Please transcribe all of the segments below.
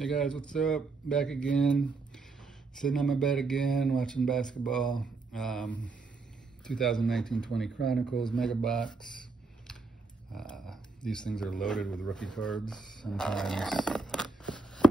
Hey guys, what's up? Back again. Sitting on my bed again, watching basketball. Um, 2019-20 Chronicles Mega Box. Uh, these things are loaded with rookie cards. Sometimes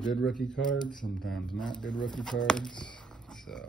good rookie cards, sometimes not good rookie cards. So,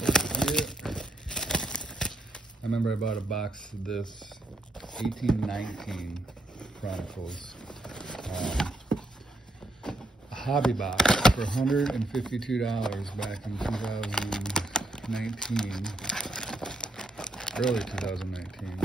let's see. I remember I bought a box of this 1819 Chronicles um, a hobby box for $152 back in 2019, early 2019.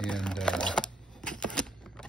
And uh,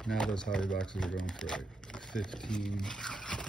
now those hobby boxes are going for like 15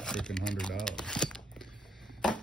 freaking hundred dollars.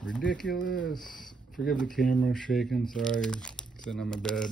Ridiculous. Forgive the camera shaking, sorry. Sitting on my bed.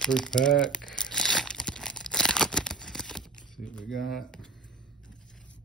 First pack got.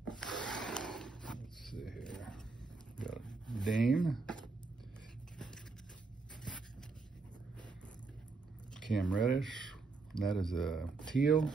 Let's see here. Got Dame. Cam Reddish. That is a teal.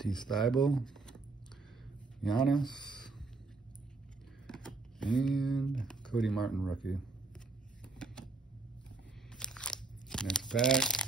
T. Stybel. Giannis. And Cody Martin rookie. Next pack.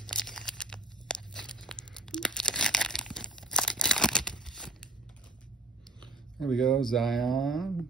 There we go, Zion.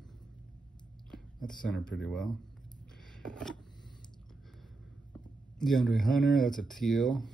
That's centered pretty well. DeAndre Hunter, that's a teal.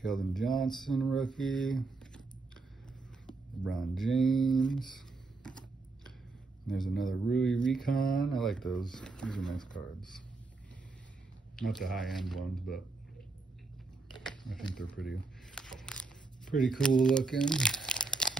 Keldon Johnson, rookie. LeBron James. There's another Rui Recon. I like those. These are nice cards. Not the high-end ones, but I think they're pretty pretty cool looking.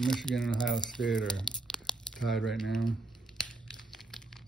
Michigan and Ohio State are tied right now.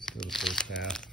Still the first half.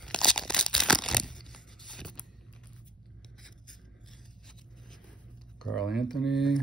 Karl-Anthony,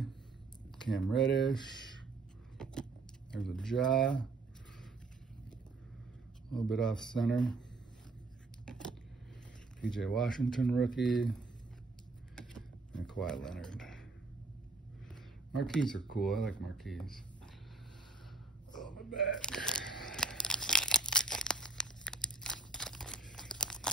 Cam Reddish. There's a Ja, A little bit off center. PJ Washington rookie. And Kawhi Leonard. Marquees are cool. I like marquees. Oh, my back.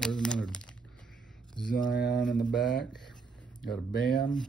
There's another Zion in the back. Got a Bam.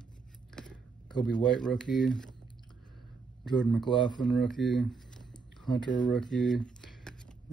Coby White rookie. Jordan McLaughlin rookie. Hunter rookie.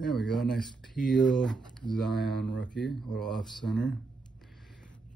There we go. Nice teal Zion rookie. A little off center.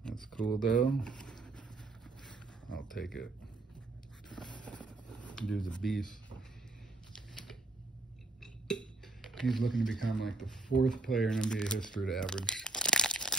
That's cool though. I'll take it. Dude's a beast. He's looking to become like the fourth player in NBA history to average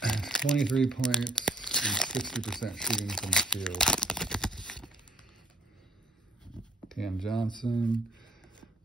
23 points and 60% shooting from the field. Cam Johnson.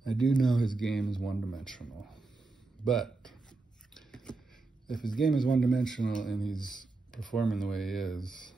I do know his game is one-dimensional. But if his game is one-dimensional and he's performing the way he is,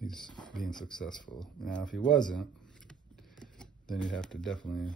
he's being successful. Now, if he wasn't, then you'd have to definitely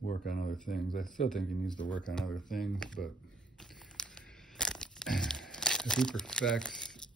work on other things. I still think he needs to work on other things, but if he perfects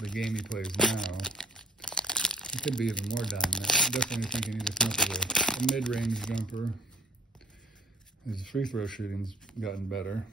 the game he plays now, he could be even more dominant. I definitely think he needs to come up with a, a mid-range jumper his free throw shooting's gotten better.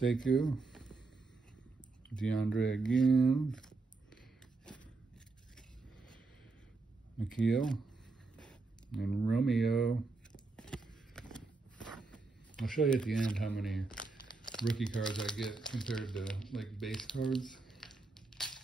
Sekou. DeAndre again. Nickeil. And Romeo. I'll show you at the end how many rookie cards I get compared to like base cards.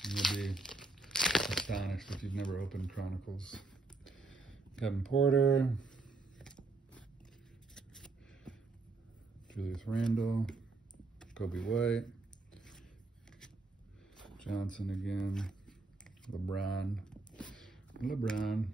You'll be astonished if you've never opened Chronicles. Kevin Porter, Julius Randle, Coby White, Johnson again, LeBron, LeBron.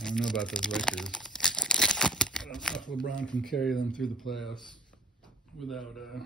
I don't know about those Lakers. I don't know if LeBron can carry them through the playoffs without uh,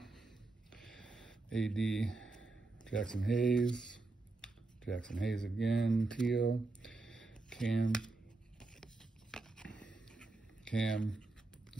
AD, Jaxson Hayes, Jaxson Hayes again, teal, Cam, Cam,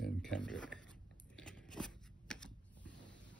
and Kendrick.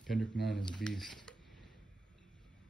Kendrick Nunn is a beast.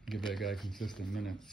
Give that guy consistent minutes.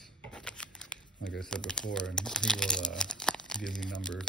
Like I said before, and he will uh, give you numbers.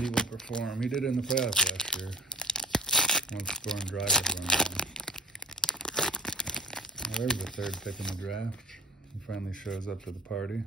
He will perform. He did it in the playoffs last year. Once run down. Well, there's the third pick in the draft. Finally shows up to the party.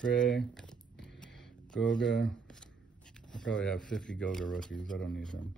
Trey, Goga. I probably have 50 Goga rookies. I don't need them.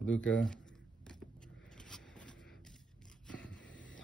Luka,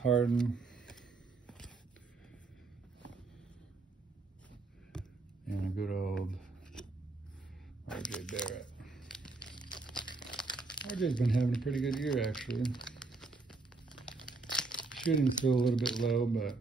Harden, and a good old RJ Barrett. RJ's been having a pretty good year, actually. Shooting's still a little bit low, but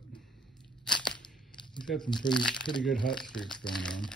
he's got some pretty pretty good hot streaks going on.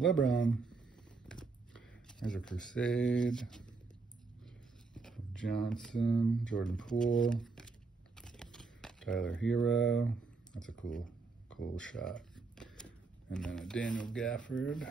LeBron. There's a Crusade. Johnson, Jordan Poole, Tyler Herro. That's a cool, cool shot. And then a Daniel Gafford.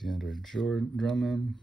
DeAndre Jordan, Drummond.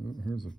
Oh, here's a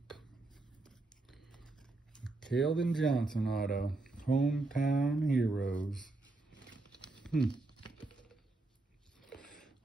Keldon Johnson auto. Hometown Heroes. Hmm.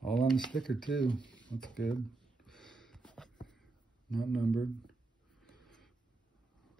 All on the sticker too. That's good. Not numbered.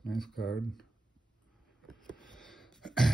Nice card.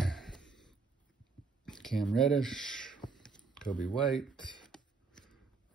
Cam Reddish. Coby White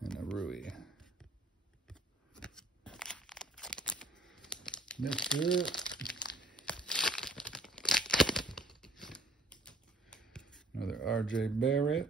and a Rui. That's it. Another RJ Barrett.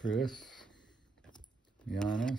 Chris. Giannis.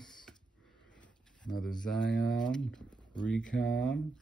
Another Zion. Recon.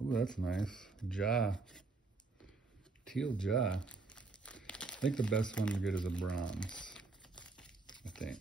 Oh, that's nice. Ja. Teal Ja. I think the best one to get is a bronze. I think.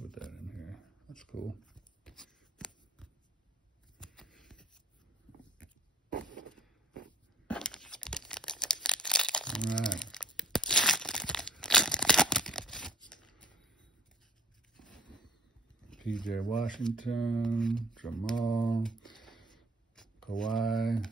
Put that in here. That's cool. All right. PJ Washington, Jamal, Kawhi,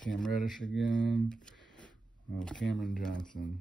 Cam Reddish again. Oh, Cameron Johnson.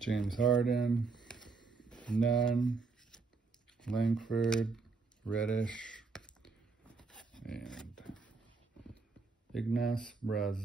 James Harden, Nunn, Langford, Reddish, and Ignas Braz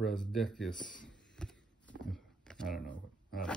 Brazdeikis. I don't know. I don't know.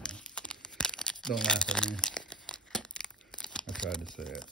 Don't laugh at me. I tried to say it.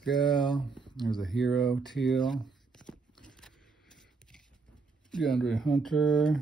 Pascal. There's a hero teal. DeAndre Hunter.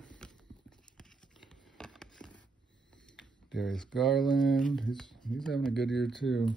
Darius Garland. He's he's having a good year too.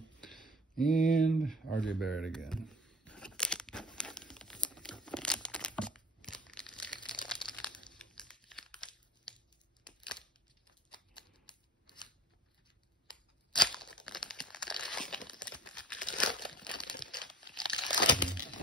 And RJ Barrett again.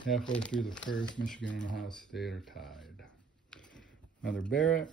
Halfway through the first, Michigan and Ohio State are tied. Another Barrett.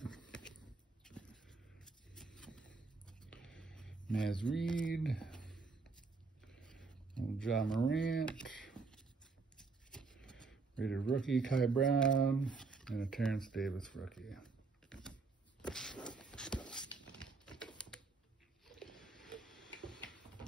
Naz Reid. John Morant. Rated rookie Kai Brown. And a Terence Davis rookie.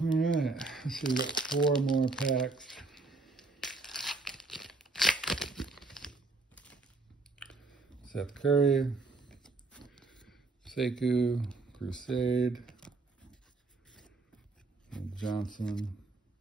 All right, let's see, we got four more packs. Seth Curry, Sekou, Crusade, Johnson,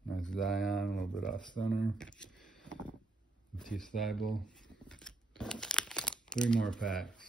nice Zion, a little bit off center. T. Thibault. Three more packs.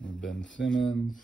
Ben Simmons.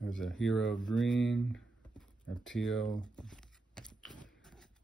There's a Hero Green, teal.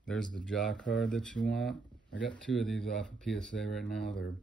There's the Ja card that you want. I got two of these off of PSA right now. They're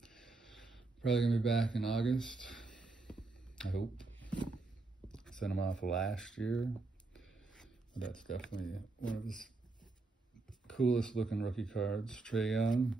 probably gonna be back in August. I hope. Sent them off last year. That's definitely one of the coolest looking rookie cards. Trae Young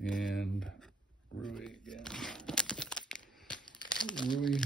and Rui again. Rui.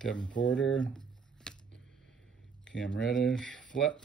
Kevin Porter, Cam Reddish, Flex,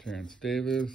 Terence Davis,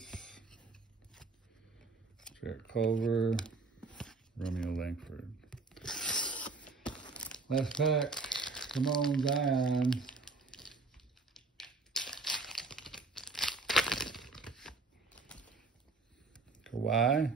Jarrett Culver, Romeo Langford. Last pack, come on Zion. Kawhi,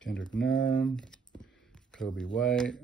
Kendrick Nunn, Coby White,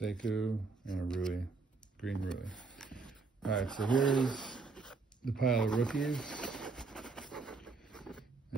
Sekou, and a Rui, green Rui. All right, so here's the pile of rookies.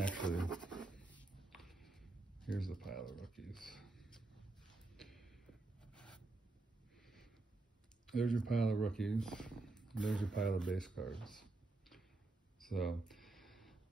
Actually, here's the pile of rookies. There's your pile of rookies. There's your pile of base cards. So,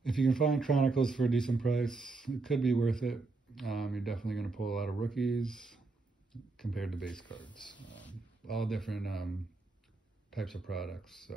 if you can find Chronicles for a decent price, it could be worth it. Um, you're definitely going to pull a lot of rookies compared to base cards. Um, all different um, types of products. So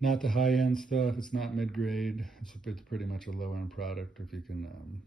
not the high end stuff. It's not mid grade. It's, it's pretty much a low end product if you can um,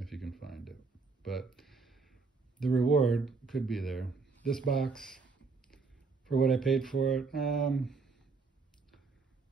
if you can find it. But the reward could be there. This box, for what I paid for it, um,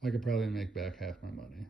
I could probably make back half my money.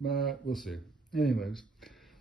But we'll see. Anyways,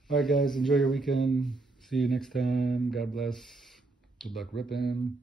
all right, guys, enjoy your weekend. See you next time. God bless. Good luck ripping.